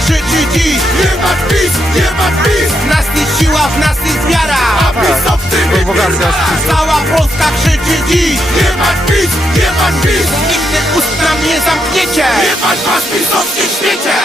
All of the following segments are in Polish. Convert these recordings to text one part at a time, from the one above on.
krzyczy dziś. Jebać PiS, jebać PiS W nas jest siła, w nas jest wiara. A PiS obcy wypierdala Cała Polska krzyczy dziś. Jebać PiS, jebać PiS Nigdy ust nam nie zamkniecie Jebać was pisowskie świecie.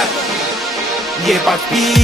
Jebać PiS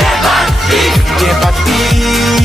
Jebać PiS Jebać PiS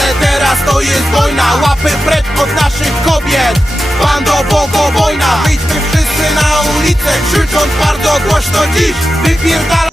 ale teraz to jest wojna. Łapy precz od naszych kobiet. Bando bogo wojna. Wyjdźmy wszyscy na ulicę. Krzycząc bardzo głośno dziś Wypierdala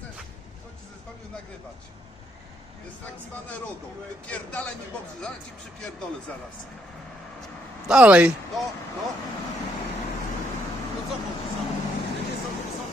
Facet chodzi ze zbawił nagrywać. Jest tak zwane RODO. Wypierdalaj mi boksy, zaraz ci przypierdolę zaraz. Dalej. No, no. No co chodzi za są,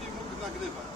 nie nagrywać.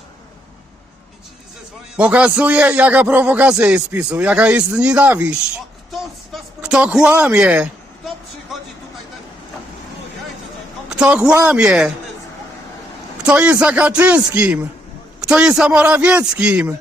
I ci zezwolenie... Pokazuje jaka prowokacja jest PiSu, jaka jest nienawiść. O, kto z was prowokuje? Kto kłamie? Kto przychodzi tutaj ten... Kto kłamie? Kto jest za Kaczyńskim? Kto jest za Morawieckim?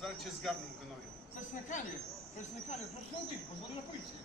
Zaraz cię zgarnął gnoju. To jest nakanie, to jest nakanie, proszę o pozwolę na policję.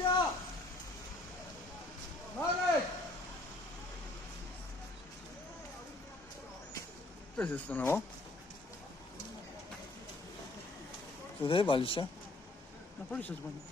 Sylwia! Marek! Co się stanęło? Co wyjebaliście? Na policję dzwonię.